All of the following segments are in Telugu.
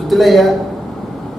శృతిలయ్య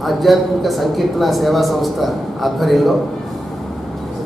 ఆధ్యాత్మిక సంకీర్తన సేవా సంస్థ ఆధ్వర్యంలో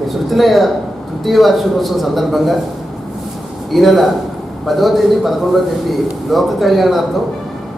ఈ తృతీయ వార్షికోత్సవం సందర్భంగా ఈ నెల పదవ తేదీ పదకొండవ తేదీ లోక కళ్యాణార్థం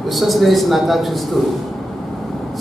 విశ్వశ్రేయస్సును ఆకాంక్షిస్తూ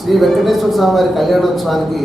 శ్రీ వెంకటేశ్వర స్వామివారి కళ్యాణోత్సవానికి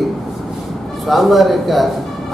స్వామివారి యొక్క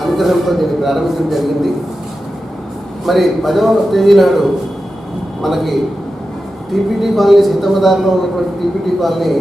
అనుగ్రహంతో దీన్ని ప్రారంభించడం జరిగింది. మరి పదవ తేదీ నాడు మనకి టీపీటీ కాలనీ సీతమ్మదారిలో ఉన్నటువంటి టీపీటీ కాలనీ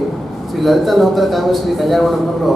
శ్రీ లలిత నౌకర కామేశ్వరి కళ్యాణ మండపంలో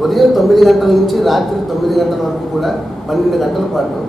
ఉదయం తొమ్మిది గంటల నుంచి రాత్రి తొమ్మిది గంటల వరకు కూడా పన్నెండు గంటల పాటు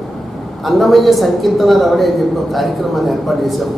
అన్నమయ్య సంకీర్తన రవడి అని చెప్పి ఒక కార్యక్రమాన్ని ఏర్పాటు చేశాం.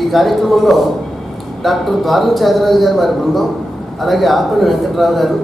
ఈ కార్యక్రమంలో డాక్టర్ ద్వారం చేతరాజు గారి వారి బృందం అలాగే ఆపని వెంకట్రావు గారు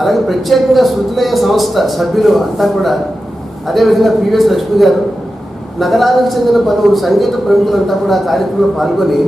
అలాగే ప్రత్యేకంగా శృతులయ్య సంస్థ సభ్యులు అంతా కూడా అదేవిధంగా పివిఎస్ లక్ష్మి గారు నగరానికి చెందిన పలువురు సంగీత ప్రముఖులంతా కూడా ఆ కార్యక్రమంలో పాల్గొని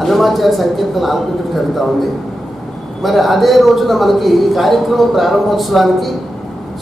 అన్నమాచార్య సంకీర్తన ఆలపించడం జరుగుతూ ఉంది. మరి అదే రోజున మనకి ఈ కార్యక్రమం ప్రారంభోత్సవానికి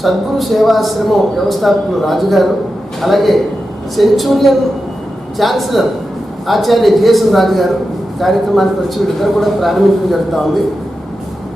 సద్గురు సేవాశ్రమం వ్యవస్థాపకులు రాజుగారు అలాగే centurion chancellor Acharya Jason Raju గారు కార్యక్రమానికి వచ్చి వీళ్ళిద్దరు కూడా ప్రారంభించడం జరుగుతూ ఉంది.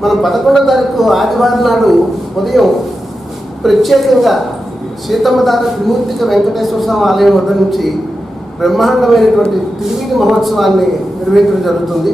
మనం పదకొండో తారీఖు ఆదివారం నాడు ఉదయం ప్రత్యేకంగా సీతమ్మదార త్రిమూర్తిక వెంకటేశ్వర స్వామి ఆలయం వద్ద నుంచి బ్రహ్మాండమైనటువంటి తిరువీధి మహోత్సవాన్ని నిర్వహించడం జరుగుతుంది.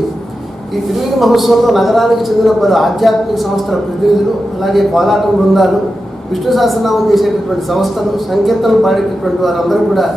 ఈ తిరువీధి మహోత్సవంలో నగరానికి చెందిన పలు ఆధ్యాత్మిక సంస్థల ప్రతినిధులు అలాగే కోలాటం బృందాలు విష్ణు సహస్రనామం చేసేటటువంటి సంస్థలు సంకీర్తనలు పాడేటటువంటి వారందరూ కూడా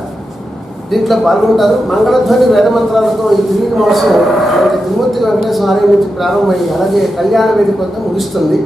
దీంట్లో పాల్గొంటారు. మంగళధ్వని వేదమంత్రాలతో ఈ తిరిగి మహోత్సవం మనకి తిరుమూర్తి వెంకటేశ్వర ఆలయం నుంచి ప్రారంభమై అలాగే కళ్యాణ వేదిక వద్ద ముగుస్తుంది.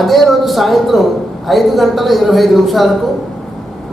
అదే రోజు సాయంత్రం ఐదు గంటల ఇరవై ఐదు నిమిషాలకు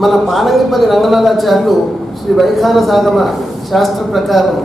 మన పానంగిపల్లి రంగనాథాచార్యులు శ్రీ వైఖాన సాగమ శాస్త్ర ప్రకారం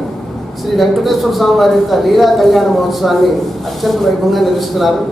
శ్రీ వెంకటేశ్వర స్వామి వారి యొక్క లీలా కళ్యాణ మహోత్సవాన్ని అత్యంత వైభవంగా నిర్వహిస్తున్నారు.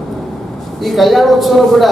ఈ కళ్యాణోత్సవం కూడా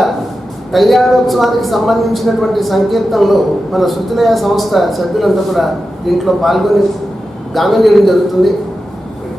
కళ్యాణోత్సవానికి సంబంధించినటువంటి సంకీర్తనలు మన శృతిలయ సంస్థ సభ్యులంతా కూడా దీంట్లో పాల్గొని గానం చేయడం జరుగుతుంది.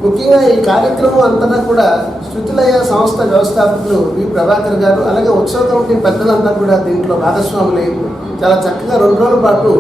ముఖ్యంగా ఈ కార్యక్రమం అంతటా కూడా శృతులయ సంస్థ వ్యవస్థాపకులు వి. ప్రభాకర్ గారు అలాగే ఉత్సవ కమిటీ పెద్దలంతా కూడా దీంట్లో భాగస్వాములై చాలా చక్కగా రెండు రోజుల పాటు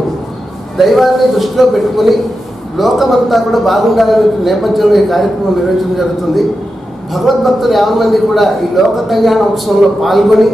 దైవాన్ని దృష్టిలో పెట్టుకుని లోకమంతా కూడా బాగుండాలనే నేపథ్యంలో ఈ కార్యక్రమం నిర్వహించడం జరుగుతుంది. భగవద్భక్తులు యాభై మంది కూడా ఈ లోక కళ్యాణ ఉత్సవంలో పాల్గొని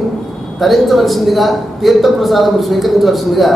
తరించవలసిందిగా తీర్థప్రసాదం స్వీకరించవలసిందిగా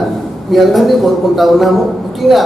మీ అందరినీ కోరుకుంటా ఉన్నాము. ముఖ్యంగా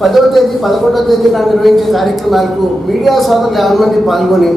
పదవ తేదీ పదకొండవ తేదీ నాడు నిర్వహించే కార్యక్రమాలకు మీడియా సోదరులు ఎవరి మంది పాల్గొని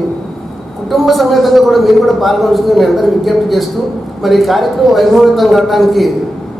కుటుంబ సమేతంగా కూడా మీరు కూడా పాల్గొనాల్సింది మీ అందరూ విజ్ఞప్తి చేస్తూ మరి ఈ కార్యక్రమం వైభవంతం కావడానికి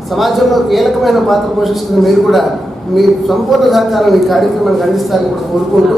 సమాజంలో కీలకమైన పాత్ర పోషిస్తున్న మీరు కూడా మీ సంపూర్ణ సహకారం ఈ కార్యక్రమానికి అందిస్తారని కూడా కోరుకుంటూ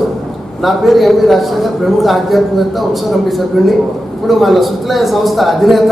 నా పేరు ఎంవి రాజశేఖర్ ప్రముఖ ఆధ్యాత్మికత ఉత్సవ కమిటీ సభ్యుడిని ఇప్పుడు మన శృతిలయ సంస్థ అధినేత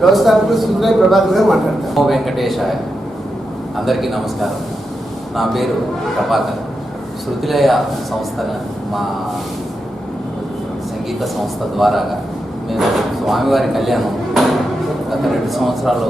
వ్యవస్థాపకులు శృతిలయ ప్రభాకర్ గారు మాట్లాడతారు. నమో వెంకటేశాయ. అందరికీ నమస్కారం. నా పేరు ప్రభాకర్. శృతిలయ సంస్థ మా సంగీత సంస్థ ద్వారాగా మేము స్వామివారి కళ్యాణం గత రెండు సంవత్సరాలు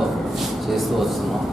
చేస్తూ వస్తున్నాం.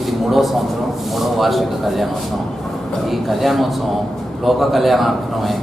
ఇది మూడవ సంవత్సరం మూడవ వార్షిక కళ్యాణోత్సవం. ఈ కళ్యాణోత్సవం లోక కళ్యాణార్థమే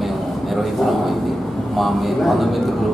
మేము నిర్వహించడం అయింది మా మీ బంధుమిత్రులు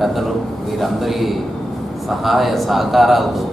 పెద్దలు వీరందరి సహాయ సహకారాలతో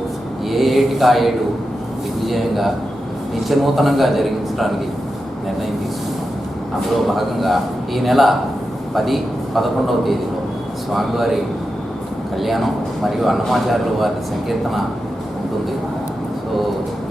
ఏ ఏటికా ఏడు విజయంగా నిత్యనూతనంగా జరిగించడానికి నిర్ణయం తీసుకున్నాం. అందులో భాగంగా ఈ నెల పది పదకొండవ తేదీలో స్వామివారి కళ్యాణం మరియు అన్నమాచార్యుల వారి సంకీర్తన ఉంటుంది. సో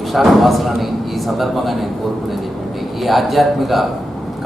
విశాఖ వాసులని ఈ సందర్భంగా నేను కోరుకునేది ఏంటంటే ఈ ఆధ్యాత్మిక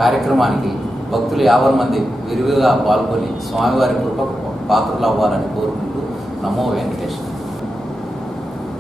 కార్యక్రమానికి భక్తులు యాభై మంది విరివిగా పాల్గొని స్వామివారి కృపకు పాత్రలు అవ్వాలని కోరుకుంటూ నమో వెంకటేశ్వర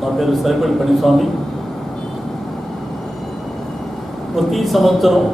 నా పేరు సరిపల్లి పనిస్వామి ప్రతి సంవత్సరం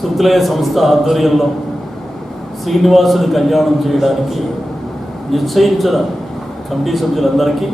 శుద్ధులయ సంస్థ ఆధ్వర్యంలో శ్రీనివాసుని కళ్యాణం చేయడానికి నిశ్చయించిన కమిటీ సభ్యులందరికీ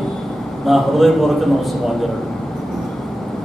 నా హృదయపూర్వక నమస్కారాలు.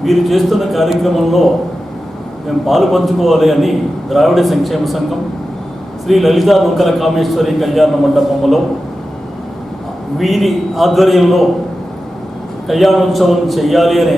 వీరు చేస్తున్న కార్యక్రమంలో మేము పాలు పంచుకోవాలి అని ద్రావిడ సంక్షేమ సంఘం శ్రీ లలితా నూకల కామేశ్వరి కళ్యాణ మండపంలో వీరి ఆధ్వర్యంలో కళ్యాణోత్సవం చేయాలి అనే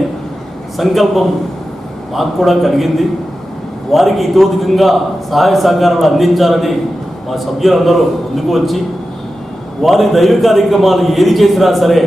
సంకల్పం మాకు కూడా కలిగింది. వారికి ఇతోధికంగా సహాయ సహకారాలు అందించాలని మా సభ్యులందరూ ముందుకు వచ్చి వారి దైవ కార్యక్రమాలు ఏది చేసినా సరే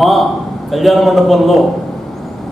మా కళ్యాణ మండపంలో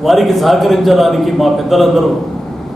వారికి సహకరించడానికి మా పెద్దలందరూ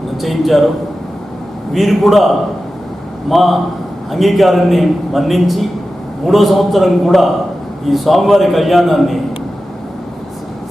నిశ్చయించారు. వీరు కూడా మా అంగీకారాన్ని మన్నించి మూడో సంవత్సరం కూడా ఈ స్వామివారి కళ్యాణాన్ని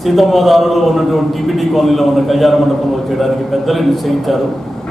సీతమ్మదారులో ఉన్నటువంటి టీపీటీ కాలనీలో ఉన్న కళ్యాణ మండపంలో చేయడానికి పెద్దలు నిశ్చయించారు.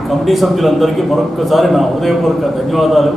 కమిటీ సభ్యులందరికీ మరొక్కసారి నా హృదయపూర్వక ధన్యవాదాలు.